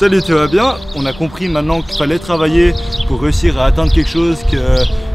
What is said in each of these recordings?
Salut, tu vas bien On a compris maintenant qu'il fallait travailler pour réussir à atteindre quelque chose, que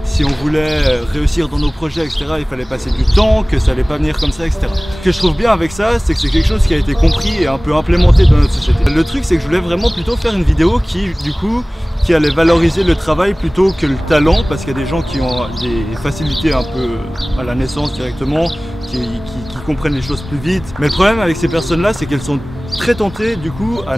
si on voulait réussir dans nos projets, etc., il fallait passer du temps, que ça allait pas venir comme ça, etc. Ce que je trouve bien avec ça, c'est que c'est quelque chose qui a été compris et un peu implémenté dans notre société. Le truc, c'est que je voulais vraiment plutôt faire une vidéo qui, du coup, qui allait valoriser le travail plutôt que le talent, parce qu'il y a des gens qui ont des facilités un peu à la naissance directement, qui, comprennent les choses plus vite. Mais le problème avec ces personnes-là, c'est qu'elles sont très tentées du coup à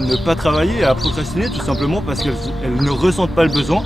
ne pas travailler à procrastiner tout simplement parce qu'elles ne ressentent pas le besoin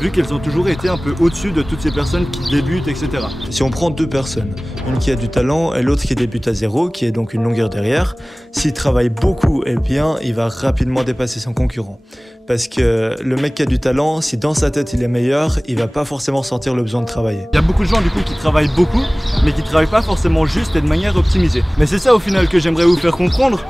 vu qu'elles ont toujours été un peu au-dessus de toutes ces personnes qui débutent, etc. Si on prend deux personnes, une qui a du talent et l'autre qui débute à zéro, qui est donc une longueur derrière, s'il travaille beaucoup, eh bien, il va rapidement dépasser son concurrent. Parce que le mec qui a du talent, si dans sa tête il est meilleur, il va pas forcément sentir le besoin de travailler. Il y a beaucoup de gens du coup qui travaillent beaucoup, mais qui travaillent pas forcément juste et de manière optimisée. Mais c'est ça au final que j'aimerais vous faire comprendre,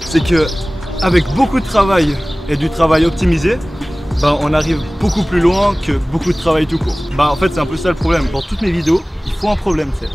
c'est que avec beaucoup de travail et du travail optimisé, bah, on arrive beaucoup plus loin que beaucoup de travail tout court. Bah en fait c'est un peu ça le problème. Pour toutes mes vidéos, il faut un problème, c'est.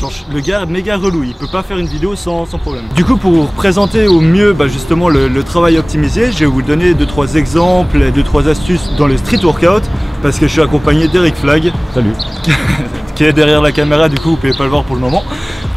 Genre le gars est méga relou, il peut pas faire une vidéo sans, problème. Du coup pour vous présenter au mieux bah, justement le, travail optimisé, je vais vous donner 2-3 exemples et 2-3 astuces dans le street workout parce que je suis accompagné d'Eric Flag. Salut Qui est derrière la caméra, du coup vous pouvez pas le voir pour le moment.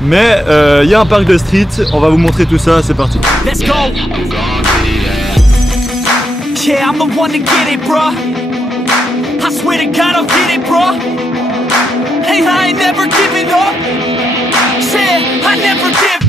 Mais euh, il y a un parc de street, on va vous montrer tout ça, c'est parti. Let's go Yeah, I'm the one to get it, bruh. I swear to God, I'll get it, bruh. Hey, I ain't never giving up. Said I never give.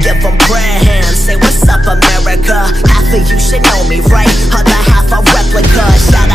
Give them prayer hands, say what's up, America. Half of you should know me, right? Other half a replica. Shout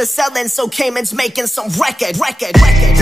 Are selling, so Cayman's making some record, record, record.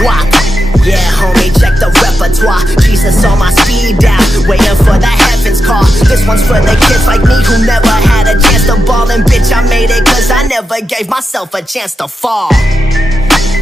Yeah, homie, check the repertoire. Jesus on my speed down, waiting for the heavens call. This one's for the kids like me who never had a chance to ball. And bitch, I made it cause I never gave myself a chance to fall.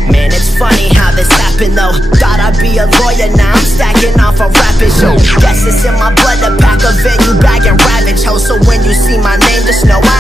Man, it's funny how this happened though Thought I'd be a lawyer, now I'm stacking off a rapping show Guess it's in my blood to pack a venue bag and ravage ho So when you see my name, just know I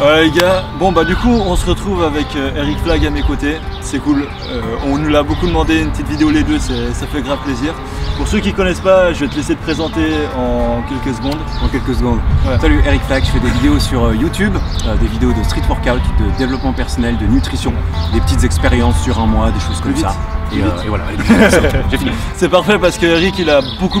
Ouais les gars, bon bah du coup on se retrouve avec euh, Eric Flag à mes côtés, c'est cool, euh, on nous l'a beaucoup demandé, une petite vidéo les deux, ça fait grave plaisir. Pour ceux qui connaissent pas, je vais te laisser te présenter en quelques secondes. En quelques secondes. Salut Eric Flag, je fais des vidéos sur euh, YouTube, des vidéos de street workout, de développement personnel, de nutrition, des petites expériences sur un mois, des choses comme ça. Et, voilà, j'ai fini. C'est parfait parce que Eric il a beaucoup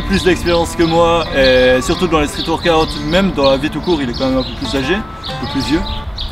plus d'expérience que moi, et surtout dans les street workouts, même dans la vie tout court, il est quand même un peu plus âgé, un peu plus vieux.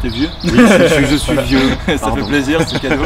T'es vieux Oui, je, suis vieux. Ça fait plaisir, c'est cadeau.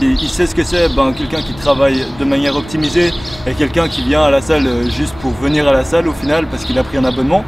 il, sait ce que c'est, ben, quelqu'un qui travaille de manière optimisée et quelqu'un qui vient à la salle euh, juste pour venir à la salle au final parce qu'il a pris un abonnement.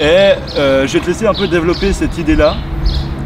Et euh, je vais te laisser un peu développer cette idée-là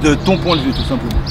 de ton point de vue tout simplement.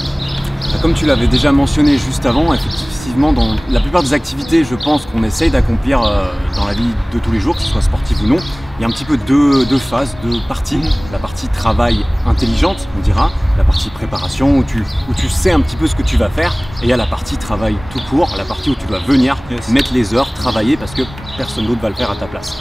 Comme tu l'avais déjà mentionné juste avant, effectivement, dans la plupart des activités, je pense qu'on essaye d'accomplir euh, dans la vie de tous les jours, que ce soit sportif ou non, il y a un petit peu deux, phases, deux parties. La partie travail intelligente, on dira, la partie préparation où tu, où tu sais un petit peu ce que tu vas faire, et il y a la partie travail tout court, la partie où tu dois venir, mettre les heures, travailler parce que personne d'autre va le faire à ta place.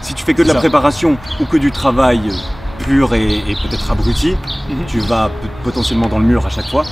Si tu fais que de la préparation ou que du travail pur et, peut-être abruti, mhm. tu vas potentiellement dans le mur à chaque fois.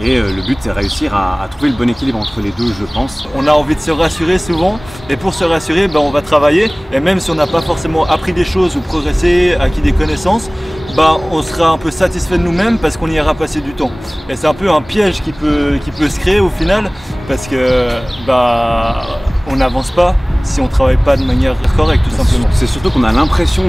Et euh, le but, c'est réussir à, trouver le bon équilibre entre les deux, je pense. On a envie de se rassurer souvent, et pour se rassurer, ben, on va travailler. Et même si on n'a pas forcément appris des choses ou progressé, acquis des connaissances, ben, on sera un peu satisfait de nous-mêmes parce qu'on y aura passé du temps. Et c'est un peu un piège qui peut, qui peut se créer au final, parce que bah, on n'avance pas si on travaille pas de manière correcte tout simplement. C'est surtout qu'on a l'impression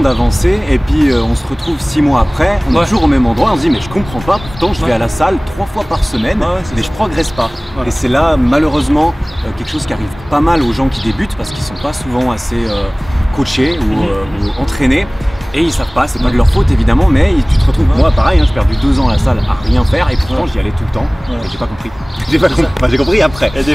d'avancer et puis euh, on se retrouve six mois après, on est toujours au même endroit, on se dit mais je comprends pas, pourtant je vais à la salle trois fois par semaine mais je progresse pas. Et c'est là malheureusement euh, quelque chose qui arrive pas mal aux gens qui débutent parce qu'ils sont pas souvent assez euh, coachés ou, mhm. ou entraînés et ils savent pas, c'est pas de leur faute évidemment, mais tu te retrouves, moi pareil, hein, j'ai perdu deux ans à la salle à rien faire et pourtant j'y allais tout le temps et j'ai pas compris. J'ai pas compris, j'ai compris après. Et des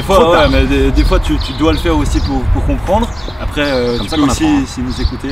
fois, mais des, fois tu, dois le faire aussi pour, comprendre. Après, euh, tu peux aussi, si nous écouter,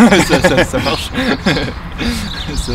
euh, ça, marche. ça,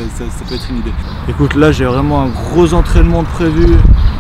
peut être une idée. Écoute, là j'ai vraiment un gros entraînement de prévu,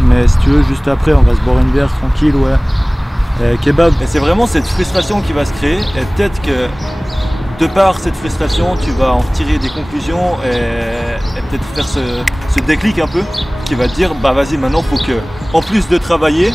mais si tu veux, juste après, on va se boire une bière tranquille, ouais. euh, kebab. Et c'est vraiment cette frustration qui va se créer. Et peut-être que de par cette frustration, tu vas en tirer des conclusions et, peut-être faire ce, déclic un peu qui va te dire bah vas-y maintenant faut en plus de travailler,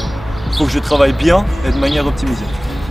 faut que je travaille bien et de manière optimisée.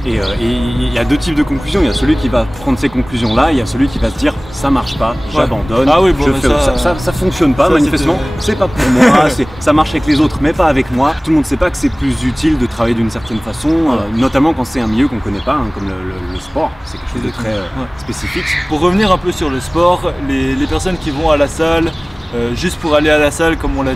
Et euh, et il y a deux types de conclusions. Il y a celui qui va prendre ces conclusions-là, il y a celui qui va se dire ça marche pas, j'abandonne, Ah oui, bon, je mais fais- ça, ça, ça- ça fonctionne pas manifestement, c'est pas pour moi, ça marche avec les autres mais pas avec moi. Tout le monde sait pas que c'est plus utile de travailler d'une certaine façon, euh, notamment quand c'est un milieu qu'on connaît pas, hein, comme le, le- le sport, c'est quelque chose de très euh, Ouais. spécifique. Pour revenir un peu sur le sport, les, les personnes qui vont à la salle, euh, juste pour aller à la salle, comme on l'a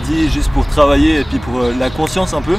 dit, juste pour travailler et puis pour la conscience un peu,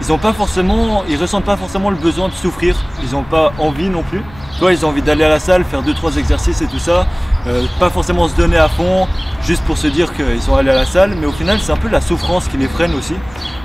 ils ont pas forcément, ils ressentent pas forcément le besoin de souffrir. Ils n'ont pas envie non plus. Tu vois, ils ont envie d'aller à la salle, faire deux trois exercices et tout ça, euh, pas forcément se donner à fond, juste pour se dire qu'ils sont allés à la salle. Mais au final, c'est un peu la souffrance qui les freine aussi,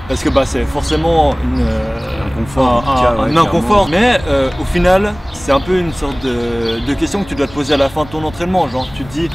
parce que bah c'est forcément une, euh, Un confort, un- cas, un ouais, inconfort. Mais euh, au final, c'est un peu une sorte de, de question que tu dois te poser à la fin de ton entraînement. Genre, tu te dis,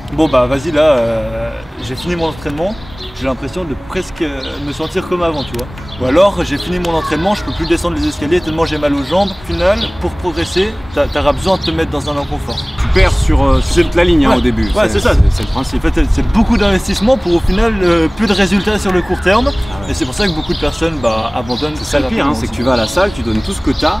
bon bah vas-y là, euh, j'ai fini mon entraînement, j'ai l'impression de presque me sentir comme avant, tu vois. Ou alors, j'ai fini mon entraînement, je peux plus descendre les escaliers tellement j'ai mal aux jambes. Au final, pour progresser, t'a- t'auras besoin de te mettre dans un inconfort. Tu perds sur, euh, la ligne hein, au début, Ouais, c'est ça. c'est le principe. En fait, c'est beaucoup d'investissement pour au final euh, peu de résultats sur le court terme. Ah ouais. Et c'est pour ça que beaucoup de personnes bah, abandonnent. C'est ça le pire, hein, c'est que tu vas à la salle, tu donnes tout ce que tu as,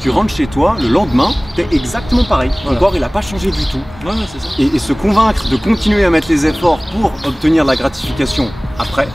tu rentres chez toi, le lendemain, t'es exactement pareil. Voilà. Ton corps, il a pas changé du tout. Ouais, c'est ça. Et, et se convaincre de continuer à mettre les efforts pour obtenir la gratification après,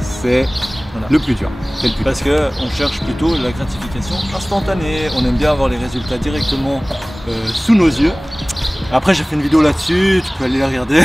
c'est Voilà. le plus dur. Le plus. Parce que on cherche plutôt la gratification instantanée. On aime bien avoir les résultats directement euh, sous nos yeux. Après, j'ai fait une vidéo là-dessus. Tu peux aller la regarder.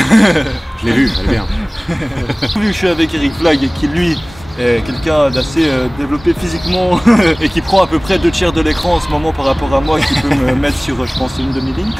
Je l'ai vu, elle est bien. Vu que je suis avec Eric Flag qui lui est quelqu'un d'assez euh, développé physiquement et qui prend à peu près deux tiers de l'écran en ce moment par rapport à moi qui peut me mettre sur je pense une demi-ligne.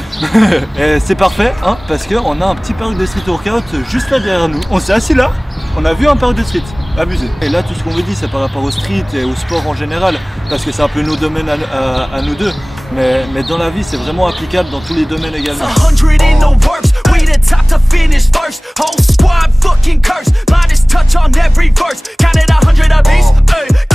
C'est parfait hein, parce qu'on a un petit parc de street workout juste là derrière nous. On s'est assis là, on a vu un parc de street. Abusé. Et là tout ce qu'on vous dit c'est par rapport au street et au sport en général parce que c'est un peu nos domaines à, à- à nous deux. Mais, mais dans la vie c'est vraiment applicable dans tous les domaines également.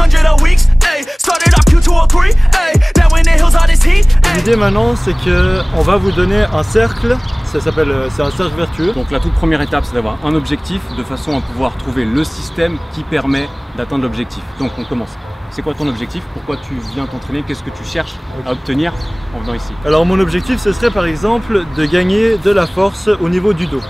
A hundred in the works, we the top to finish first. Whole squad fucking cursed. Modest touch on every verse. Counted a hundred a beats, ayy. Counted a hundred a weeks, ayy. Started off Q203, ayy. Now in the hills all this heat, ayy. L'idée maintenant c'est que on va vous donner un cercle. Ça s'appelle euh, c'est un cercle vertueux. Donc la toute première étape, c'est d'avoir un objectif de façon à pouvoir trouver le système qui permet d'atteindre l'objectif. Donc on commence. C'est quoi ton objectif? Pourquoi tu viens t'entraîner? Qu'est-ce que tu cherches à obtenir en venant ici? Alors mon objectif ce serait par exemple de gagner de la force au niveau du dos.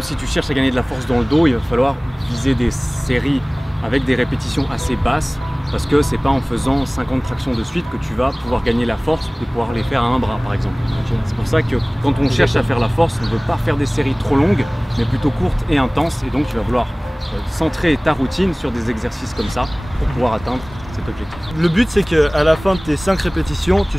Si tu cherches à gagner de la force dans le dos, il va falloir viser des séries avec des répétitions assez basses parce que c'est pas en faisant 50 tractions de suite que tu vas pouvoir gagner la force de pouvoir les faire à un bras par exemple. C'est pour ça que quand on cherche à faire la force, on ne veut pas faire des séries trop longues mais plutôt courtes et intenses et donc tu vas vouloir euh, centrer ta routine sur des exercices comme ça pour pouvoir atteindre cet objectif. Le but c'est que à la fin de tes 5 répétitions tu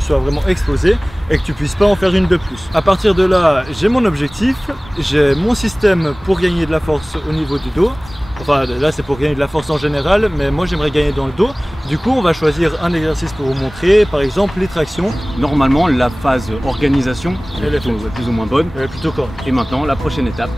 sois vraiment explosé et que tu puisses pas en faire une de plus. À partir de là j'ai mon objectif, j'ai mon système pour gagner de la force au niveau du dos. Enfin là c'est pour gagner de la force en général mais moi j'aimerais gagner dans le dos. Du coup on va choisir un exercice pour vous montrer par exemple les tractions. Normalement, la phase organisation elle est plutôt- plus ou moins bonne. Plutôt correct. Et maintenant, la prochaine étape,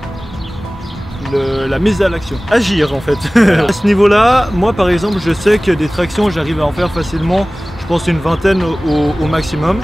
le- la mise à l'action. Agir en fait. à ce niveau-là, moi par exemple, je sais que des tractions, j'arrive à en faire facilement, je pense une vingtaine au, maximum.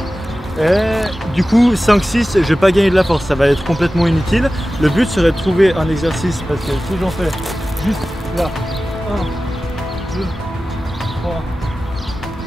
Et du coup, 5-6, je vais pas gagner de la force, ça va être complètement inutile. Le but serait de trouver un exercice, parce que si j'en fais juste là, 1, 2, 3,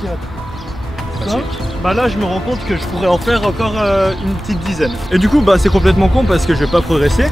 4, 5, bah là je me rends compte que je pourrais en faire encore euh, une petite dizaine. Et du coup, bah c'est complètement con parce que je vais pas progresser.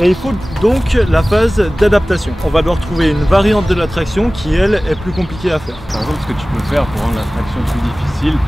Et il faut donc la phase d'adaptation. On va devoir trouver une variante de l'attraction qui, elle, est plus compliquée à faire. Par exemple, ce que tu peux faire pour rendre la traction plus difficile,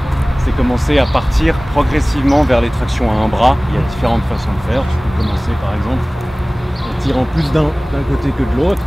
c'est commencer à partir progressivement vers les tractions à un bras. Il y a différentes façons de faire. Tu peux commencer par exemple en tirant plus d'un d'un côté que de l'autre.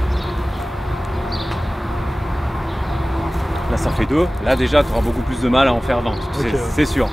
Là, ça fait deux. Là, déjà, tu auras beaucoup plus de mal à en faire 20. C'est- Ok. C'est sûr.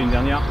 Une dernière.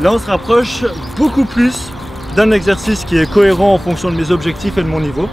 Là, on se rapproche beaucoup plus d'un exercice qui est cohérent en fonction de mes objectifs et de mon niveau.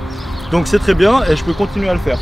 Donc c'est très bien et je peux continuer à le faire.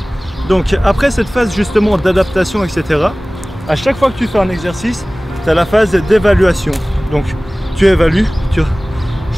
Donc après cette phase justement d'adaptation, etc., à chaque fois que tu fais un exercice, tu as la phase d'évaluation. Donc tu évalues,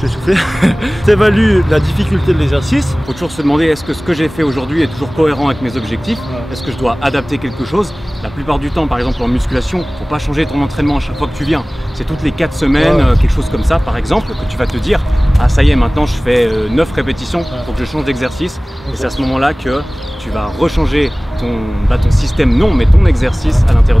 vais souffler. T'évalues la difficulté de l'exercice. faut toujours se demander est-ce que ce que j'ai fait aujourd'hui est toujours cohérent avec mes objectifs Ouais. Est-ce que je dois adapter quelque chose La plupart du temps, par exemple en musculation, faut pas changer ton entraînement à chaque fois que tu viens. C'est toutes les 4 semaines, Ouais. euh, quelque chose comme ça, par exemple, que tu vas te dire Ah, ça y est, maintenant je fais 9 répétitions, faut que je change d'exercice. Et c'est à ce moment-là que tu vas rechanger ton, bah, ton système, non, mais ton exercice à l'intérieur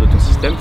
de ton système.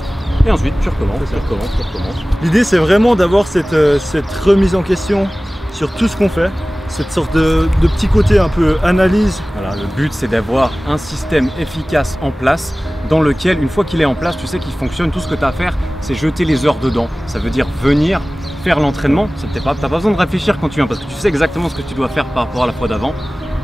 Et ensuite, tu recommences, tu recommences, tu recommences. L'idée, c'est vraiment d'avoir cette, euh, cette remise en question sur tout ce qu'on fait, cette sorte de, de petit côté un peu analyse. Voilà, le but c'est d'avoir un système efficace en place dans lequel, une fois qu'il est en place, tu sais qu'il fonctionne, tout ce que tu as à faire, c'est jeter les heures dedans. Ça veut dire venir faire l'entraînement. Tu n'as pas, t'as pas besoin de réfléchir quand tu viens parce que tu sais exactement ce que tu dois faire par rapport à la fois d'avant.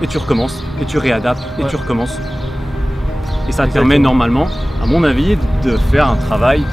Et tu recommences, et tu réadaptes, et Ouais. tu recommences. Et ça te permet normalement, à mon avis, de faire un travail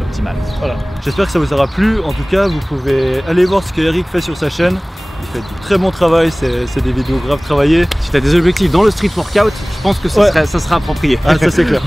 optimal. Voilà. J'espère que ça vous aura plu. En tout cas, vous pouvez aller voir ce que Eric fait sur sa chaîne. Il fait du très bon travail, c'est des vidéos grave travaillées. Si tu as des objectifs dans le street workout, pense que ça, Ouais. serait, ça sera approprié. Ah, ça c'est clair.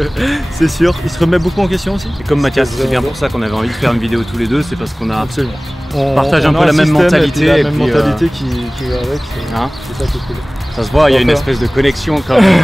c'est sûr. Il se remet beaucoup en question aussi. Et comme Mathias, C'est bien pour ça qu'on avait envie de faire une vidéo tous les deux, c'est parce qu'on a Absolument. On partage un peu la même mentalité, La et même euh, mentalité qui, qui va avec. C'est Hein c'est ça qui est cool. Ça se voit, il y a une espèce de connexion quand même.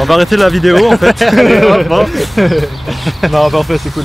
On va arrêter la vidéo en fait. non, parfait, c'est cool.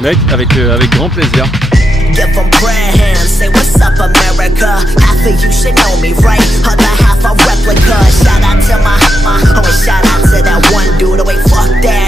Mec, avec, euh, avec grand plaisir. Give 'em prayer hands, say what's up, America. Half of you should know me, right? Other half a replica. Shout out to my, my, oh, shout out to that one dude. Oh, wait, fuck that.